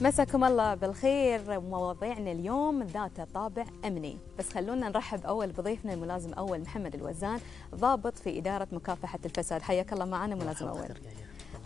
مساكم الله بالخير. مواضيعنا اليوم ذات طابع أمني. بس خلونا نرحب أول بضيفنا الملازم أول محمد الوزان ضابط في إدارة مكافحة الفساد. حياك الله معنا ملازم أول.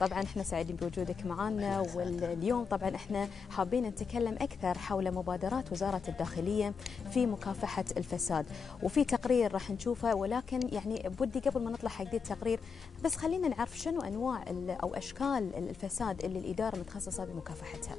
طبعا إحنا سعيدين بوجودك معنا واليوم طبعا إحنا حابين نتكلم أكثر حول مبادرات وزارة الداخلية في مكافحة الفساد. وفي تقرير راح نشوفه ولكن يعني بودي قبل ما نطلع حق دي التقرير بس خلينا نعرف شنو أنواع أو أشكال الفساد اللي الإدارة متخصصة بمكافحتها.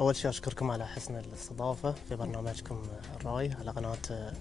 أول شيء أشكركم على حسن الاستضافة في برنامجكم الراي على قناة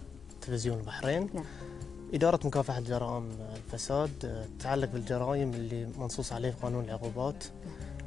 تلفزيون البحرين. نعم. إدارة مكافحة جرائم الفساد تتعلق بالجرائم اللي منصوص عليه في قانون العقوبات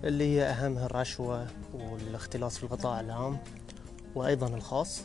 اللي هي أهمها الرشوة والاختلاس في القطاع العام وأيضا الخاص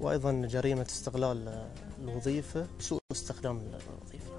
وأيضا جريمة استغلال الوظيفة بسوء استخدام الوظيفة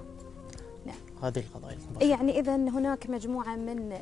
نعم. هذه القضايا المباشرة. يعني اذا هناك مجموعة من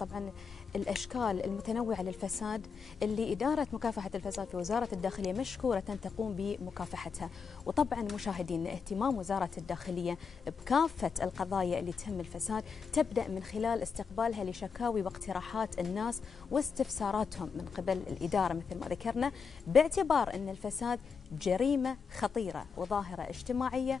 طبعا الأشكال المتنوعة للفساد اللي إدارة مكافحة الفساد في وزارة الداخلية مشكورة تقوم بمكافحتها. وطبعا مشاهدينا اهتمام وزارة الداخلية بكافة القضايا اللي تهم الفساد تبدأ من خلال استقبالها لشكاوي واقتراحات الناس واستفساراتهم من قبل الإدارة. مثل ما ذكرنا باعتبار أن الفساد جريمة خطيرة وظاهرة اجتماعية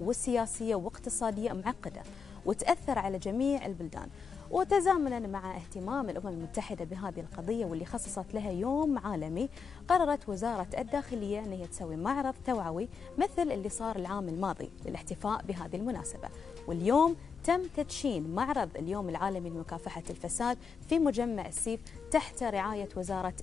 وسياسية واقتصادية معقدة وتأثر على جميع البلدان. وتزامنا مع اهتمام الأمم المتحدة بهذه القضية واللي خصصت لها يوم عالمي قررت وزارة الداخلية إن هي تسوي معرض توعوي مثل اللي صار العام الماضي للاحتفاء بهذه المناسبة. واليوم تم تدشين معرض اليوم العالمي لمكافحة الفساد في مجمع السيف تحت رعاية وزارة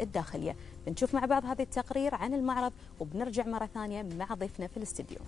الداخلية. بنشوف مع بعض هذه التقرير عن المعرض وبنرجع مرة ثانية مع ضيفنا في الاستديو.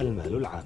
المال العام.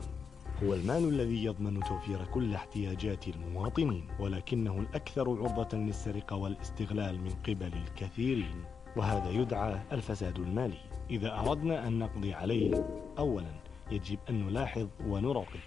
هو المال الذي يضمن توفير كل احتياجات المواطنين ولكنه الأكثر عرضة للسرقة والاستغلال من قبل الكثيرين وهذا يدعى الفساد المالي. إذا أردنا أن نقضي عليه أولا يجب أن نلاحظ ونراقب.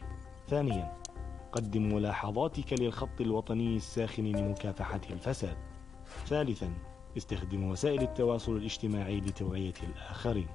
ثانيا قدم ملاحظاتك للخط الوطني الساخن لمكافحة الفساد. ثالثا استخدم وسائل التواصل الاجتماعي لتوعية الآخرين.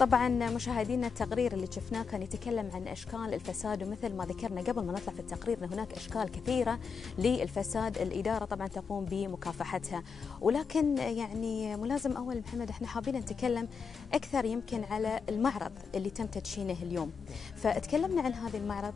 طبعا مشاهدينا التقرير اللي شفناه كان يتكلم عن أشكال الفساد ومثل ما ذكرنا قبل ما نطلع في التقرير إن هناك أشكال كثيرة للفساد. الإدارة طبعا تقوم بمكافحتها. ولكن يعني ملازم أول محمد إحنا حابين نتكلم أكثر يمكن على المعرض اللي تم تدشينه اليوم. فتكلمنا عن هذا المعرض.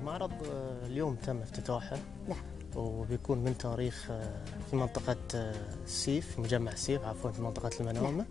المعرض آه، اليوم تم افتتاحه. نعم. وبيكون من تاريخ آه، في منطقة آه، في مجمع السيف عفوا في منطقة المنامة.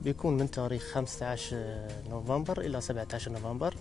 بيكون من تاريخ 15 نوفمبر إلى 17 نوفمبر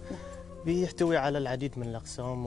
بيحتوي على العديد من الأقسام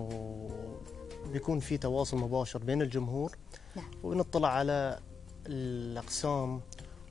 وبيكون في تواصل مباشر بين الجمهور نعم. ونطلع على الأقسام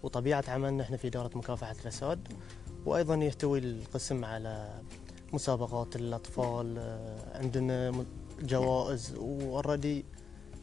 وطبيعة عملنا إحنا في إدارة مكافحة الفساد وأيضا يحتوي القسم على مسابقات الأطفال عندنا جوائز واوريدي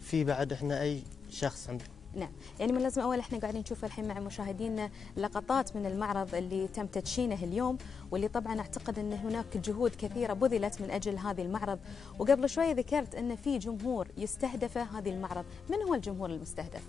في بعد إحنا أي شخص عنده نعم. يعني من لازم أول إحنا قاعدين نشوف الحين مع مشاهدينا لقطات من المعرض اللي تم تدشينه اليوم واللي طبعا أعتقد إن هناك جهود كثيرة بذلت من أجل هذه المعرض. وقبل شوي ذكرت إن في جمهور يستهدفه هذه المعرض. من هو الجمهور المستهدف؟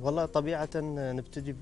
والله طبيعة نبتدي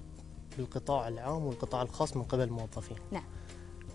بالقطاع العام والقطاع الخاص من قبل الموظفين. نعم.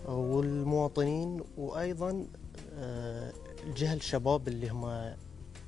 والمواطنين وأيضا آه، الجهة الشباب اللي هم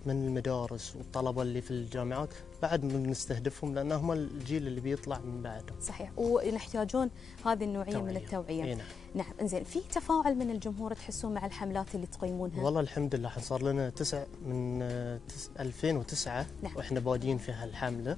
من المدارس والطلبة اللي في الجامعات بعد بنستهدفهم لأن هم الجيل اللي بيطلع من بعدهم صحيح. ونحتاجون هذه النوعية من. التوعية. إي نعم. نعم. إنزين في تفاعل من الجمهور تحسون مع الحملات اللي تقيمونها؟ والله الحمد لله صار لنا تسع من آه، تس 2009 نعم. وإحنا بادين في هالحملة.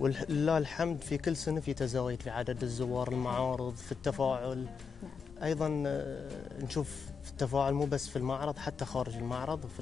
ولله الحمد في كل سنة في تزايد في عدد الزوار المعارض في التفاعل. أيضا آه، نشوف في التفاعل مو بس في المعرض حتى خارج المعرض وفي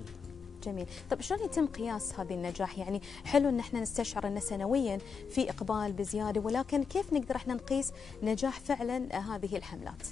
جميل. طب شلون يتم قياس هذه النجاح؟ يعني حلو إن إحنا نستشعر ان سنويا في إقبال بزيادة ولكن كيف نقدر إحنا نقيس نجاح فعلا هذه الحملات؟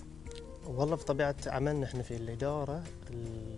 والله بطبيعة عملنا إحنا في الإدارة ال-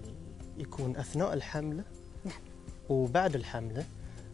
يكون أثناء الحملة نعم. وبعد الحملة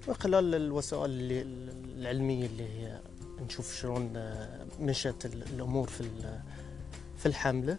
من خلال الوسائل اللي العلمية اللي هي نشوف شلون آه، مشت ال- الأمور في في الحملة.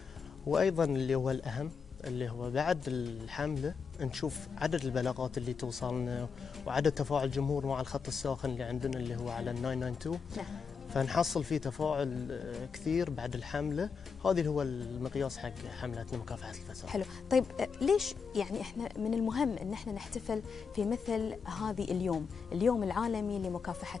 وأيضا اللي هو الأهم اللي هو بعد الحملة نشوف عدد البلاغات اللي توصلنا وعدد تفاعل الجمهور مع الخط الساخن اللي عندنا اللي هو على ال 992 نعم. فنحصل فيه تفاعل آه، كثير بعد الحملة. هذا هو المقياس حق حملتنا مكافحة الفساد. حلو. طيب آه، ليش يعني إحنا من المهم إن إحنا نحتفل في مثل هذه اليوم اليوم العالمي لمكافحة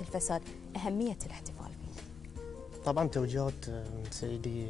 الفساد؟ أهمية الاحتفال فيه. طبعا توجيهات آه، من سيدي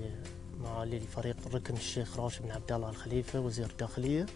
معالي الفريق الركن الشيخ راشد بن عبد الله الخليفة وزير الداخلية.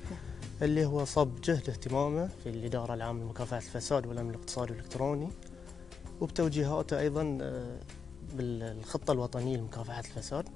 اللي هو صب جهد اهتمامه في الإدارة العامة لمكافحة الفساد والأمن الاقتصادي والإلكتروني وبتوجيهاته أيضا آه، بالخطة الوطنية لمكافحة الفساد.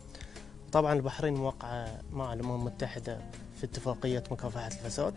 طبعا البحرين موقعة مع الأمم المتحدة في اتفاقية مكافحة الفساد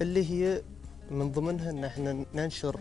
اللي هي من ضمنها إن إحنا ننشر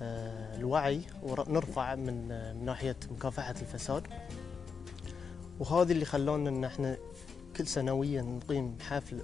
آه، الوعي ونرفع من آه، من ناحية مكافحة الفساد. وهذا اللي خلونا إن إحنا كل سنويا نقيم حفل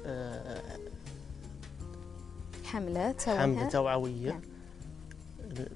حملة حملة توعوية نعم.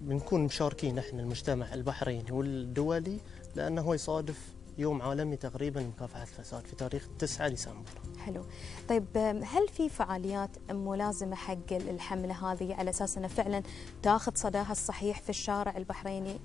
بنكون مشاركين إحنا المجتمع البحريني والدولي لأنه هو يصادف يوم عالمي تقريبا لمكافحه الفساد في تاريخ 9 ديسمبر. حلو. طيب هل في فعاليات ملازمة حق الحملة هذه على أساس أنها فعلا تاخذ صداها الصحيح في الشارع البحريني؟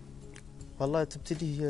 والله تبتدي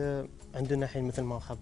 عندنا الحين مثل ما خب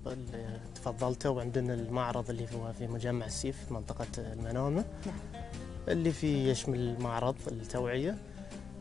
تفضلت وعندنا المعرض اللي هو في مجمع السيف منطقة المنامة. نعم. اللي فيه يشمل المعرض التوعية.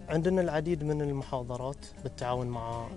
عندنا العديد من المحاضرات بالتعاون مع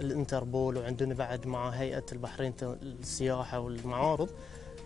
الانتربول وعندنا بعد مع هيئة البحرين السياحة والمعارض.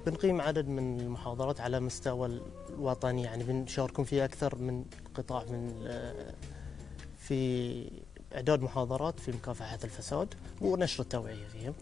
بنقيم عدد من المحاضرات على مستوى الوطني يعني بنشاركون فيها أكثر من قطاع من في إعداد محاضرات في مكافحة الفساد ونشر التوعية فيها.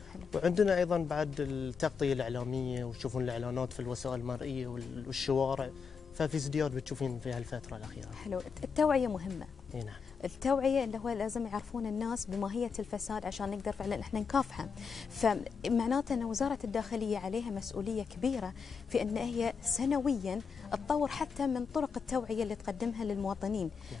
وعندنا أيضا بعد التغطية الإعلامية وتشوفون الإعلانات في الوسائل المرئية والشوارع. ففي ازدياد بتشوفين في هالفتره الأخيرة. حلو، التوعية مهمة. إي نعم. التوعية اللي هو لازم يعرفون الناس بماهية الفساد عشان نقدر فعلا إحنا نكافحه. فمعناته أن وزارة الداخلية عليها مسؤولية كبيرة في أن هي سنويا تطور حتى من طرق التوعية اللي تقدمها للمواطنين. نعم.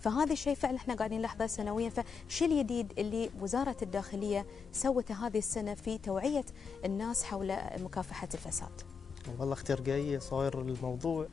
فهذا الشيء فعلا إحنا قاعدين نلاحظه سنويا فشو الجديد اللي وزارة الداخلية سوته هذه السنة في توعية الناس حول مكافحة الفساد؟ والله اختيار جاي صاير الموضوع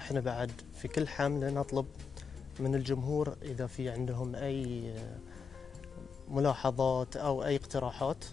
إحنا بعد في كل حمله نطلب من الجمهور إذا في عندهم أي ملاحظات أو أي اقتراحات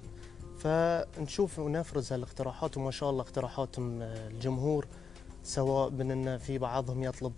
فنشوف ونفرز هالاقتراحات وما شاء الله اقتراحات الجمهور سواء من إن في بعضهم يطلب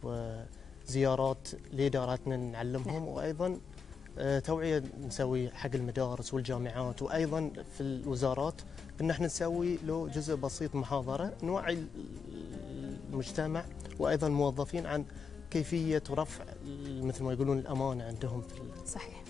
زيارات لإداراتنا نعلمهم نعم. وأيضا توعية نسوي حق المدارس والجامعات وأيضا في الوزارات إن إحنا نسوي له جزء بسيط محاضرة نوعي المجتمع وأيضا الموظفين عن كيفية رفع مثل ما يقولون الامانه عندهم في صحيح.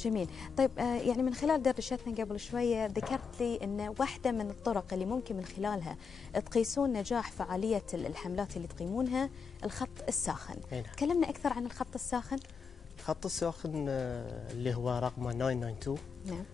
جميل. طيب آه يعني من خلال دردشتنا قبل شوية ذكرت لي أن واحدة من الطرق اللي ممكن من خلالها تقيسون نجاح فعالية الحملات اللي تقيمونها الخط الساخن. نعم. تكلمنا أكثر عن الخط الساخن؟ الخط الساخن آه، اللي هو رقمه 992 نعم.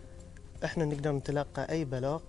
إحنا نقدر نتلقى أي بلاغ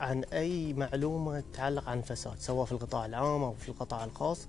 عن أي معلومة تتعلق عن الفساد سواء في القطاع العام أو في القطاع الخاص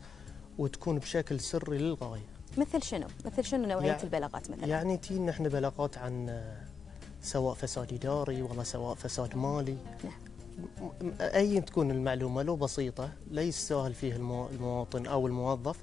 وتكون بشكل سري للغاية مثل شنو؟ مثل شنو نوعية يعني البلاغات مثلا؟ يعني تينا إحنا بلاغات عن سواء فساد إداري ولا سواء فساد مالي نعم. أي تكون المعلومة لو بسيطة لا يستاهل فيه المواطن أو الموظف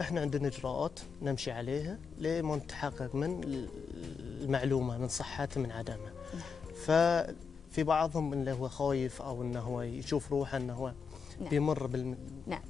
إحنا عندنا إجراءات نمشي عليها لما نتحقق من المعلومة من صحتها من عدمها. نعم. ففي بعضهم اللي هو خايف أو انه هو يشوف روحه انه هو نعم. بيمر بال نعم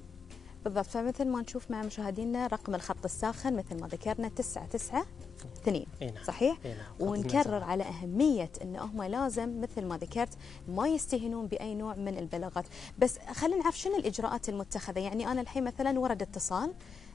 بالضبط فمثل ما نشوف مع مشاهدينا رقم الخط الساخن مثل ما ذكرنا 992 اثنين نعم. صحيح؟ نعم. ونكرر على أهمية أن هم لازم مثل ما ذكرت ما يستهينون بأي نوع من البلاغات بس خلينا نعرف شنو الإجراءات المتخذة يعني أنا الحين مثلا ورد اتصال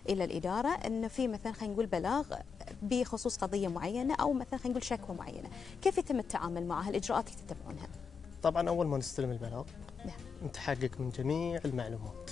إلى الإدارة ان في مثلا خلينا نقول بلاغ بخصوص قضية معينة أو مثلا خلينا نقول شكوى معينة، كيف يتم التعامل معها؟ الإجراءات اللي تتبعونها؟ طبعا أول ما نستلم البلاغ نعم. نتحقق من جميع المعلومات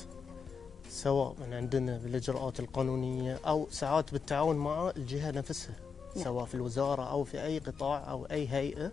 سواء من عندنا بالإجراءات القانونية أو ساعات بالتعاون مع الجهة نفسها نعم. سواء في الوزارة أو في أي قطاع أو أي هيئة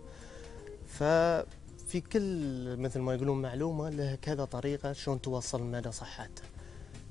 ففي كل مثل ما يقولون معلومة لها كذا طريقة شلون توصل مدى صحتها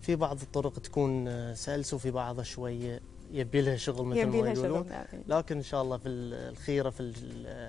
في بعض الطرق تكون سلس وفي بعضها شوية يبي لها شغل مثل ما يقولون نعم. لكن إن شاء الله في الخيرة في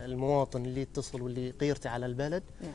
المواطن اللي يتصل واللي قيرته على البلد نعم.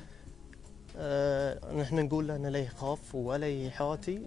آه نحن نقول له انه لا يخاف ولا يحاتي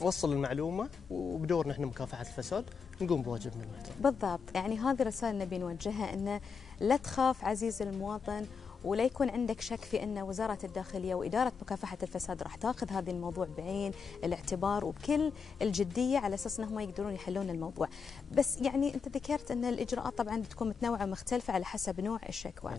وصل المعلومة وبدور نحن مكافحة الفساد نقوم بواجبنا المحترم. بالضبط، يعني هذه رسالة نبي نوجهها أن لا تخاف عزيز المواطن ولا يكون عندك شك في أن وزارة الداخلية وإدارة مكافحة الفساد راح تأخذ هذا الموضوع بعين الاعتبار وبكل الجدية على أساس أنهم يقدرون يحلون الموضوع. بس يعني أنت ذكرت أن الإجراءات طبعا بتكون متنوعة ومختلفة على حسب نوع الشكوى.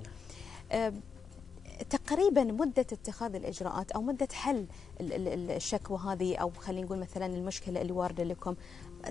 تقريبا مدة اتخاذ الإجراءات أو مدة حل الشكوى هذه أو خلينا نقول مثلا المشكلة اللي واردة لكم.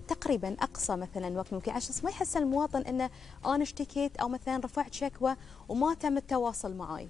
تقريبا أقصى مثلا وقت ممكن. عشان ما يحس المواطن أنه أنا اشتكيت أو مثلا رفعت شكوى وما تم التواصل معي.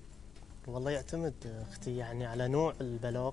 والله يعتمد أختي يعني على نوع البلاغ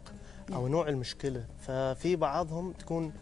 أو نعم. نوع المشكلة. ففي بعضهم تكون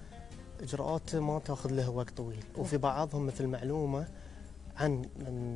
إجراءات ما تأخذ له وقت طويل. وفي بعضهم مثل معلومة عن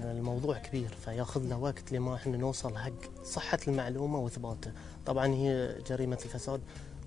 الموضوع كبير فياخذ له وقت لما إحنا نوصل حق صحة المعلومة واثباتها طبعا هي جريمة الفساد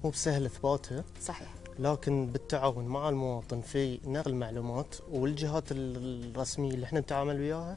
مو بسهل اثباتها صحيح. لكن بالتعاون مع المواطن في نقل معلومات والجهات الرسمية اللي إحنا نتعامل وياها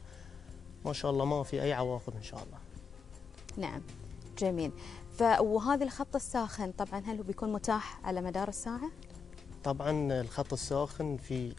ما شاء الله ما في أي عواقب إن شاء الله. نعم. جميل. فوهذا الخط الساخن طبعا هل هو بيكون متاح على مدار الساعة؟ طبعا الخط الساخن في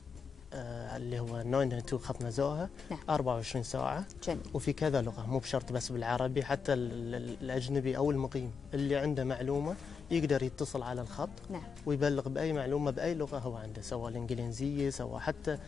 اللي هو 992 خط نزوها نعم. 24 ساعة جميل. وفي كذا لغة مو بشرط بس بالعربي حتى الأجنبي أو المقيم اللي عنده معلومة يقدر يتصل على الخط نعم. ويبلغ بأي معلومة بأي لغة هو عنده سواء الإنجليزية سواء حتى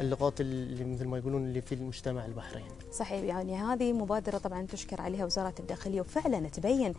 اللغات اللي مثل ما يقولون اللي في المجتمع البحريني. صحيح يعني هذه مبادرة طبعا تشكر عليها وزارة الداخلية وفعلا تبين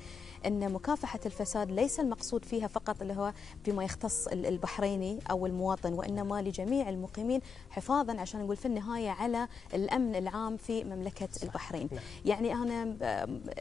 إن مكافحة الفساد ليس المقصود فيها فقط اللي هو فيما يختص البحريني أو المواطن وإنما لجميع المقيمين حفاظا عشان نقول في النهاية على الأمن العام في مملكة صح. البحرين. نعم. يعني أنا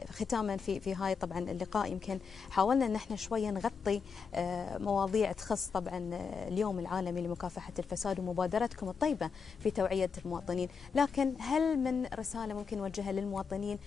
ختاما في في هاي طبعا اللقاء يمكن حاولنا إن إحنا شوية نغطي آه، مواضيع تخص طبعا آه، اليوم العالمي لمكافحة الفساد ومبادرتكم الطيبه في توعية المواطنين، لكن هل من رسالة ممكن نوجهها للمواطنين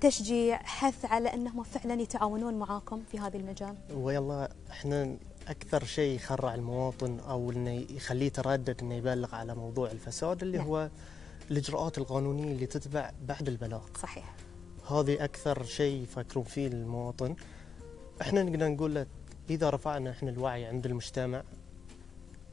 تشجيع حث على أنهم فعلا يتعاونون معاكم في هذا المجال؟ ويلا إحنا أكثر شيء يخرع المواطن أو إنه يخليه يتردد إنه يبلغ على موضوع الفساد اللي نعم. هو الإجراءات القانونية اللي تتبع بعد البلاغ. صحيح. هذه أكثر شيء يفكرون فيه المواطن. إحنا نقدر نقول له إذا رفعنا إحنا الوعي عند المجتمع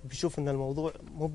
بيشوف إن الموضوع مو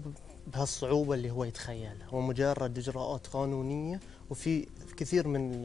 بهالصعوبة اللي هو يتخيلها، هو مجرد إجراءات قانونية وفي كثير من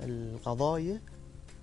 القضايا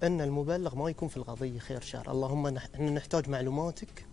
أن المبلغ ما يكون في القضية خير شر. اللهم إحنا نحتاج معلوماتك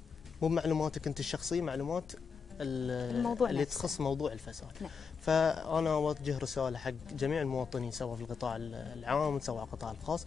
مو معلوماتك أنت الشخصية معلومات الموضوع اللي تخص موضوع الفساد. نعم. فأنا أوجه رسالة حق جميع المواطنين سواء في القطاع العام سواء القطاع الخاص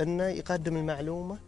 انه يقدم المعلومة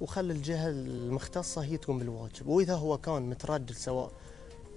وخلي الجهة المختصة هي تقوم بالواجب. وإذا هو كان متردد سواء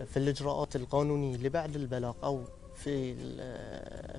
في الإجراءات القانونية اللي بعد البلاغ أو في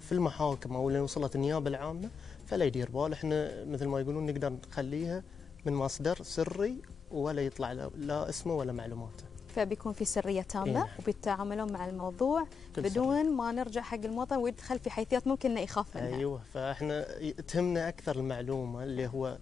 في المحاكم أو اللي وصلت النيابة العامة فلا يدير بال إحنا مثل ما يقولون نقدر نخليها من مصدر سري ولا يطلع لا اسمه ولا معلوماته. فبيكون في سرية تامة إيه. وبيتعاملون مع الموضوع بدون سرية. ما نرجع حق المواطن ويدخل في حيثيات ممكن إنه يخاف منها. أيوه فإحنا تهمنا أكثر المعلومة اللي هو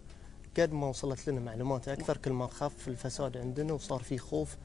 قد ما وصلت لنا معلومات أكثر كل ما خف الفساد عندنا وصار في خوف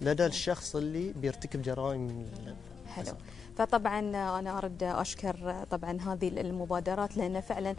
لدى الشخص اللي بيرتكب جرائم. حلو. فطبعا أنا أرد أشكر طبعا هذه المبادرات لأن فعلا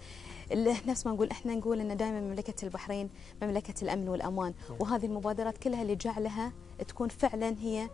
نفس ما نقول إحنا نقول إن دائما مملكة البحرين مملكة الأمن والأمان. وهذه المبادرات كلها اللي جعلها تكون فعلا هي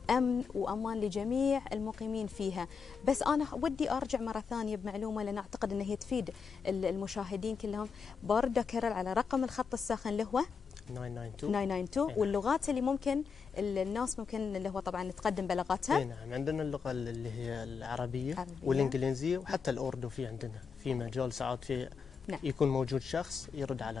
أمن وأمان لجميع المقيمين فيها. بس أنا ودي أرجع مرة ثانية بمعلومة لأن أعتقد إن هي تفيد المشاهدين كلهم. برضه كرر على رقم الخط الساخن اللي هو 992 992 إيه. واللغات اللي ممكن الناس ممكن اللي هو طبعا تقدم بلاغاتها اي نعم. عندنا اللغة اللي هي العربية عربية. والإنجليزية وحتى الأردو في عندنا. في مجال ساعات في نعم. يكون موجود شخص يرد على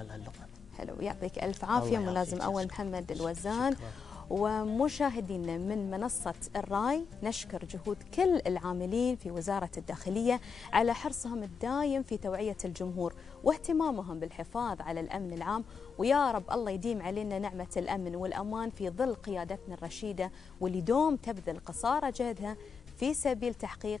اللغة. حلو. يعطيك ألف عافية. ملازم أول محمد الوزان. شكرا. ومشاهدينا من منصة الرأي نشكر جهود كل العاملين في وزارة الداخلية على حرصهم الدايم في توعية الجمهور واهتمامهم بالحفاظ على الأمن العام. ويا رب الله يديم علينا نعمة الأمن والأمان في ظل قيادتنا الرشيدة واللي دوم تبذل قصارى جهدها في سبيل تحقيق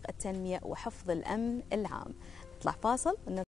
التنمية وحفظ الأمن العام. نطلع فاصل